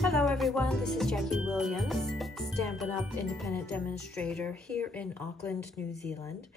Hello everyone, this is Jacque Williams, Stampin' Up! Independent Demonstrator here in Auckland, New Zealand.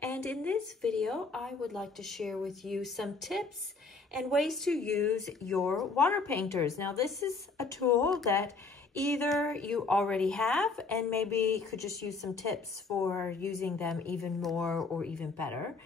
And in this video, I would like to share with you some tips and ways to use your water painters. Now this is a tool that either you already have and maybe could just use some tips for using them even more or even better,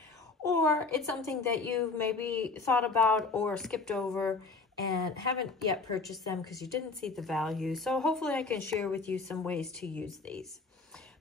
or it's something that you've maybe thought about or skipped over and haven't yet purchased them because you didn't see the value. So hopefully I can share with you some ways to use these.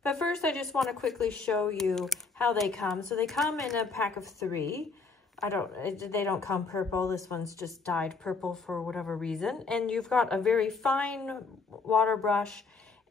But first I just want to quickly show you how they come. So they come in a pack of three. I don't, they don't come purple. This one's just dyed purple for whatever reason. And you've got a very fine water brush,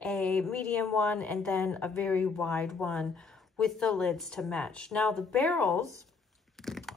a medium one, and then a very wide one with the lids to match. Now the barrels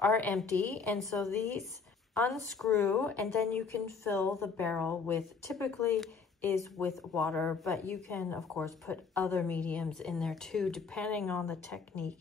are empty, and so these unscrew and then you can fill the barrel with typically is with water but you can of course put other mediums in there too depending on the technique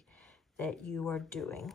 that you are doing.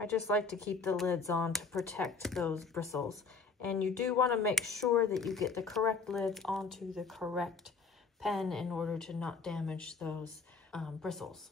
I just like to keep the lids on to protect those bristles. And you do want to make sure that you get the correct lids onto the correct pen in order to not damage those um, bristles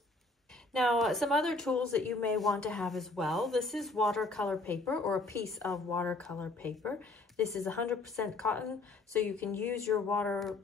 now, some other tools that you may want to have as well. This is watercolor paper or a piece of watercolor paper. This is 100% cotton, so you can use your water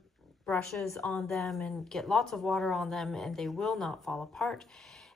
brushes on them and get lots of water on them and they will not fall apart.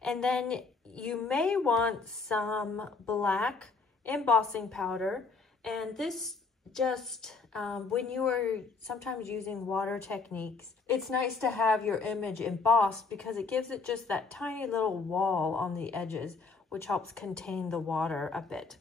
And then you may want some black embossing powder and this just um, when you are sometimes using water techniques, it's nice to have your image embossed because it gives it just that tiny little wall on the edges, which helps contain the water a bit.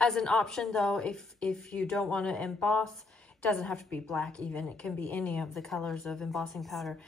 As an option though, if, if you don't want to emboss, it doesn't have to be black even, it can be any of the colors of embossing powder.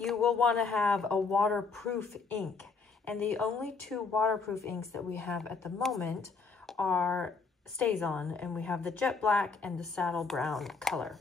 You will want to have a waterproof ink. And the only two waterproof inks that we have at the moment are StazOn and we have the jet black and the saddle brown color.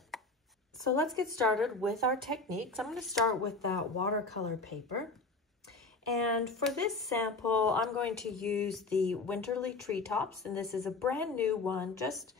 So let's get started with our techniques. I'm going to start with that watercolor paper. And for this sample, I'm going to use the Winterly Treetops, and this is a brand new one, just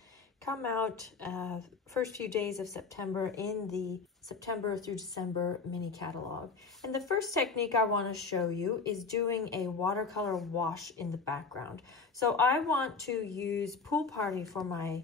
come out uh, first few days of September in the September through December mini catalog. And the first technique I want to show you is doing a watercolor wash in the background. So I want to use Pool Party for my,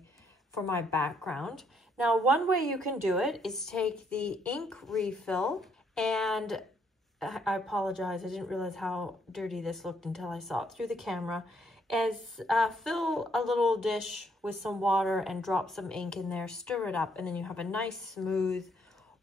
for my background. Now, one way you can do it is take the ink refill and I apologize, I didn't realize how dirty this looked until I saw it through the camera is uh, fill a little dish with some water and drop some ink in there, stir it up, and then you have a nice smooth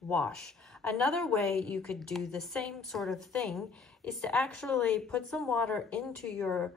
wash. Another way you could do the same sort of thing is to actually put some water into your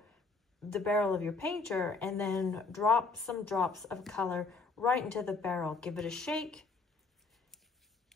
the barrel of your painter and then drop some drops of color right into the barrel. Give it a shake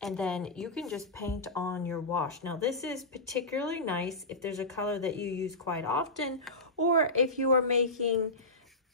and then you can just paint on your wash. Now this is particularly nice if there's a color that you use quite often or if you are making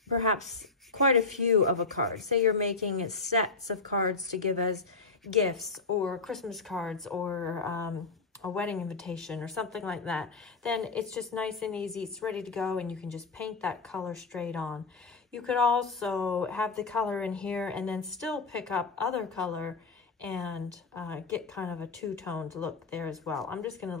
perhaps quite a few of a card. Say you're making sets of cards to give as gifts or Christmas cards or um, a wedding invitation or something like that. Then it's just nice and easy. It's ready to go and you can just paint that color straight on. You could also have the color in here and then still pick up other color and uh, get kind of a two-toned look there as well. I'm just going to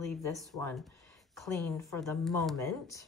leave this one clean for the moment.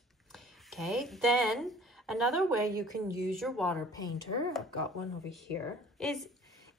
Okay, then another way you can use your water painter, I've got one over here, is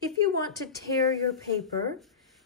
if you want to tear your paper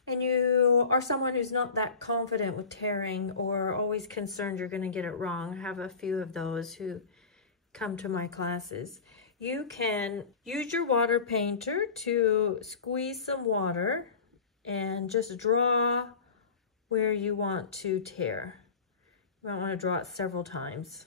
and you are someone who's not that confident with tearing or always concerned you're going to get it wrong, I have a few of those who come to my classes. You can use your water painter to squeeze some water and just draw where you want to tear. You might want to draw it several times.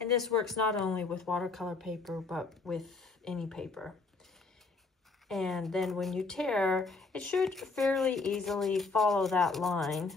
And this works not only with watercolor paper, but with any paper. And then when you tear, it should fairly easily follow that line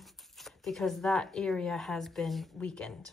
because that area has been weakened.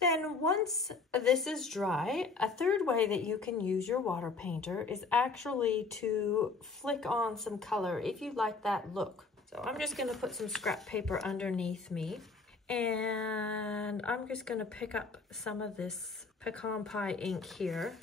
Then once this is dry, a third way that you can use your water painter is actually to flick on some color if you like that look. So I'm just gonna put some scrap paper underneath me and I'm just gonna pick up some of this pecan pie ink here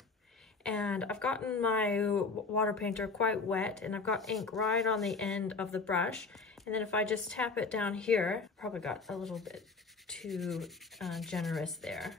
and I've gotten my water painter quite wet and I've got ink right on the end of the brush. And then if I just tap it down here, probably got a little bit too uh, generous there.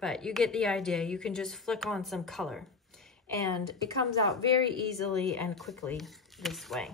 But you get the idea. You can just flick on some color and it comes out very easily and quickly this way.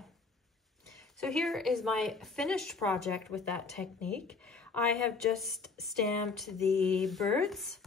So here is my finished project with that technique. I have just stamped the birds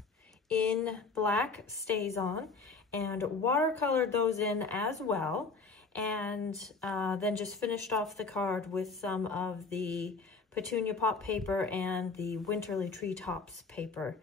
in black StazOn and watercolored those in as well and uh, then just finished off the card with some of the petunia pop paper and the winterly treetops paper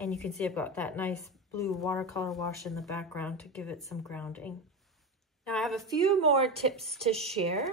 and you can see I've got that nice blue watercolor wash in the background to give it some grounding. Now I have a few more tips to share.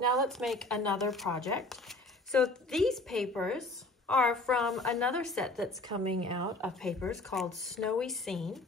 Now let's make another project. So these papers are from another set that's coming out of papers called Snowy Scene.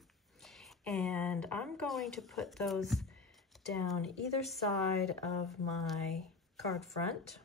And I'm going to put those down either side of my card front.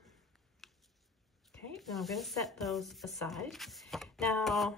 Okay, now I'm going to set those aside. Now,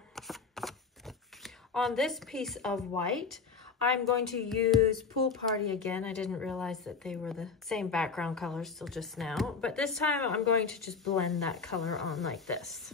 on this piece of white, I'm going to use Pool Party again. I didn't realize that they were the same background colors till just now. But this time I'm going to just blend that color on like this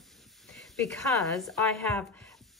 because I have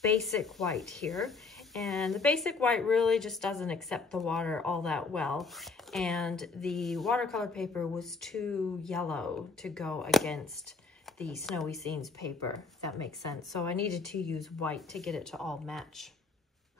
basic white here. And the basic white really just doesn't accept the water all that well. And the watercolor paper was too yellow to go against the Snowy Scenes paper, if that makes sense. So I needed to use white to get it to all match.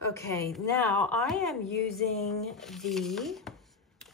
Okay, now I am using the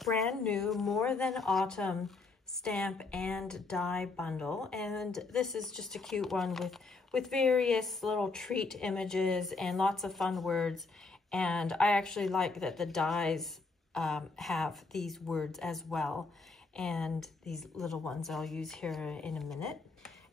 brand new More Than Autumn stamp and die bundle. And this is just a cute one with, with various little treat images and lots of fun words. And I actually like that the dies um, have these words as well. And these little ones I'll use here in a minute.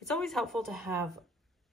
It's always helpful to have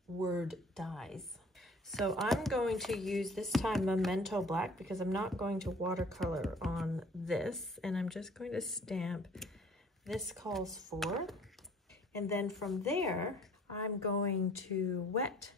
word dies. So I'm going to use this time Memento Black because I'm not going to watercolor on this. And I'm just going to stamp this calls for. And then from there, I'm going to wet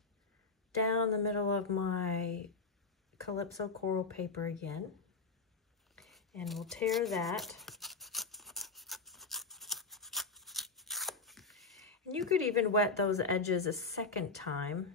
down the middle of my Calypso coral paper again. And we'll tear that And you could even wet those edges a second time.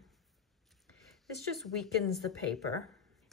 This just weakens the paper.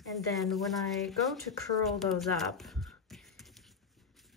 And then when I go to curl those up,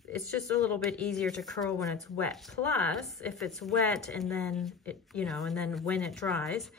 it's just a little bit easier to curl when it's wet. Plus, if it's wet and then, it, you know, and then when it dries,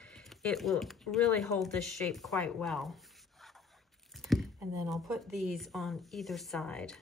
it will really hold this shape quite well. And then I'll put these on either side.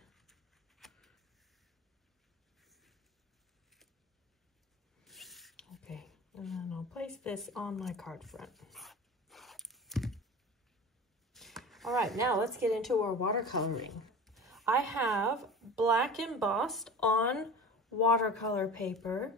Okay, and then I'll place this on my card front. All right, now let's get into our watercoloring. I have black embossed on watercolor paper,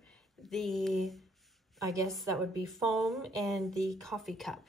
the, I guess that would be foam and the coffee cup.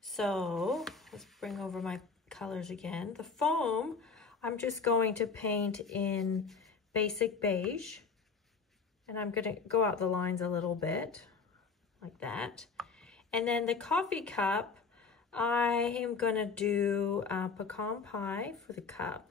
So let's bring over my colors again. The foam, I'm just going to paint in basic beige. And I'm gonna go out the lines a little bit like that. And then the coffee cup, I am going to do uh, pecan pie for the cup.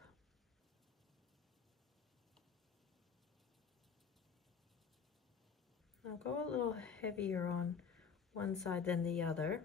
I'll go a little heavier on one side than the other.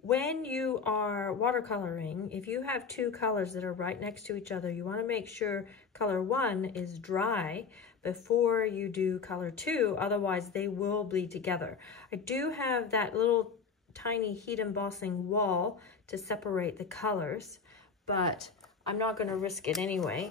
When you are watercoloring, if you have two colors that are right next to each other, you want to make sure color one is dry before you do color two, otherwise they will bleed together. I do have that little tiny heat embossing wall to separate the colors, but I'm not going to risk it anyway.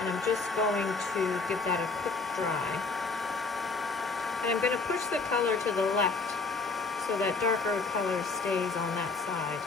And I'm just going to give that a quick dry. And I'm going to push the color to the left so that darker color stays on that side.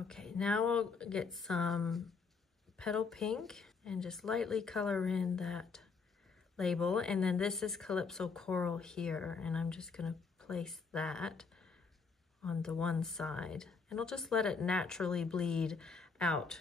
Okay, now I'll get some petal pink and just lightly color in that label. And then this is Calypso Coral here, and I'm just gonna place that on the one side. And I'll just let it naturally bleed out.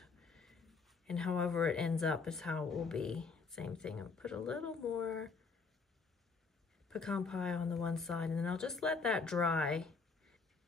And however it ends up is how it will be. Same thing, I'll put a little more pecan pie on the one side, and then I'll just let that dry.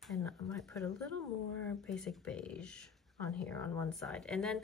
And I might put a little more basic beige on here on one side. And then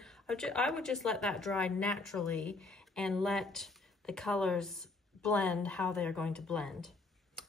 I would just let that dry naturally and let the colors blend how they're going to blend.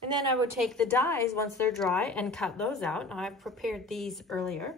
And then I would take the dies once they're dry and cut those out. Now I've prepared these earlier.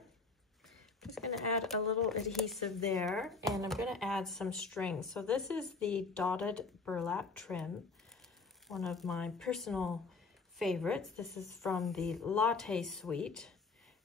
I'm just gonna add a little adhesive there and I'm gonna add some strings. So this is the dotted burlap trim, one of my personal favorites. This is from the Latte Suite.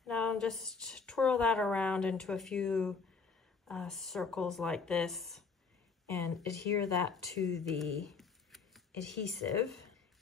Now I'll just twirl that around into a few uh, circles like this and adhere that to the adhesive.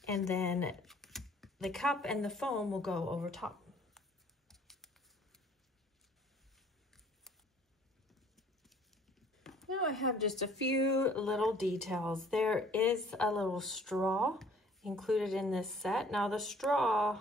And then the cup and the foam will go over top. Now I have just a few little details. There is a little straw included in this set. Now the straw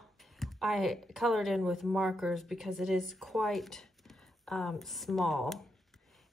I colored in with markers because it is quite um, small.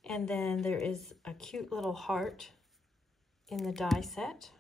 And then there is a cute little heart in the die set.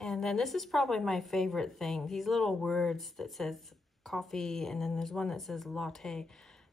And then this is probably my favorite thing. These little words that says coffee and then there's one that says latte.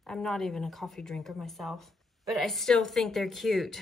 I'm not even a coffee drinker myself, but I still think they're cute.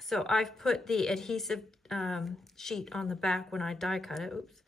So I've put the adhesive um, sheet on the back when I die cut it. Oops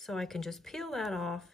so I can just peel that off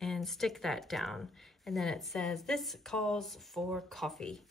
and stick that down. And then it says, this calls for coffee.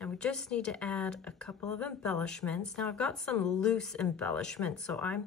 Now we just need to add a couple of embellishments. Now I've got some loose embellishments, so I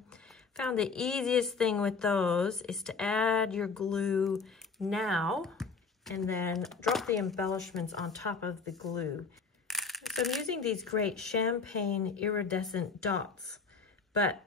found the easiest thing with those is to add your glue now and then drop the embellishments on top of the glue. So I'm using these great champagne iridescent dots, but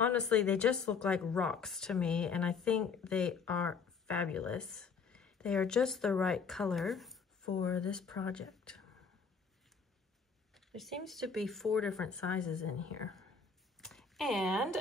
honestly, they just look like rocks to me, and I think they are fabulous. They are just the right color for this project. There seems to be four different sizes in here. And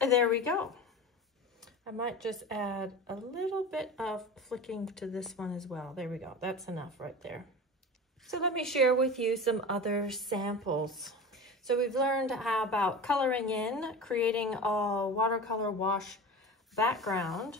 there we go. I might just add a little bit of flicking to this one as well. There we go. That's enough right there. So let me share with you some other samples. So we've learned about coloring in, creating a watercolor wash background,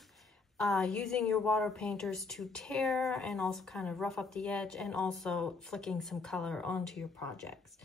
uh, using your water painters to tear and also kind of rough up the edge and also flicking some color onto your projects.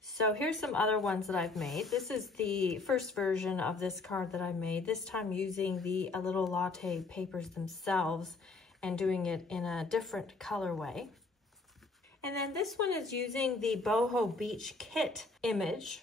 So here's some other ones that I've made. This is the first version of this card that I made, this time using the A Little Latte papers themselves and doing it in a different colorway. And then this one is using the Boho Beach Kit image.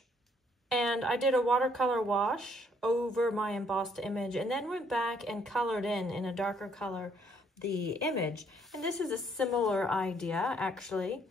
And I did a watercolor wash over my embossed image and then went back and colored in, in a darker color, the image. And this is a similar idea, actually,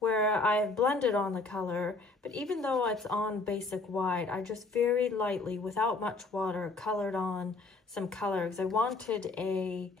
where I've blended on the color, but even though it's on basic white, I just very lightly, without much water, colored on some color because I wanted a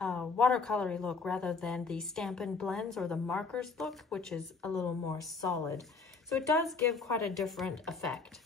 uh, watercolory look rather than the Stampin' Blends or the markers look, which is a little more solid. So it does give quite a different effect.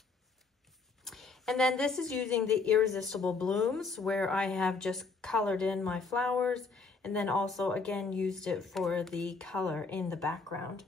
And then this is using the Irresistible Blooms where I have just colored in my flowers and then also again used it for the color in the background.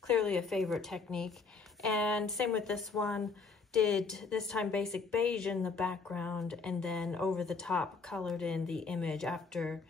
Clearly a favorite technique. And same with this one, did this time basic beige in the background and then over the top colored in the image after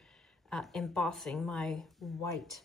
uh, embossing my white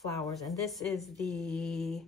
flowers. And this is the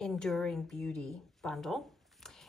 Enduring Beauty bundle.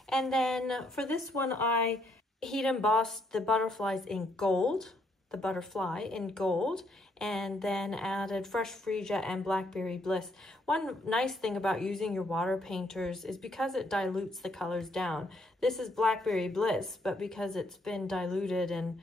And then for this one, I heat embossed the butterflies in gold, the butterfly in gold, and then added Fresh Freesia and Blackberry Bliss. One nice thing about using your water painters is because it dilutes the colors down. This is Blackberry Bliss, but because it's been diluted and,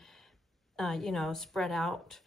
uh, you know, spread out,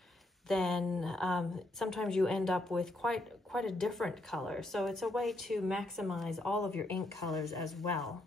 then um, sometimes you end up with quite quite a different color. So it's a way to maximize all of your ink colors as well.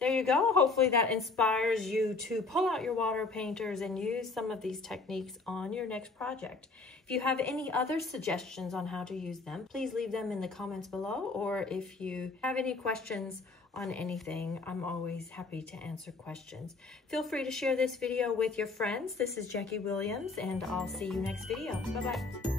There you go. Hopefully that inspires you to pull out your water painters and use some of these techniques on your next project. If you have any other suggestions on how to use them, please leave them in the comments below. Or if you have any questions on anything, I'm always happy to answer questions. Feel free to share this video with your friends. This is Jacque Williams, and I'll see you next video. Bye-bye.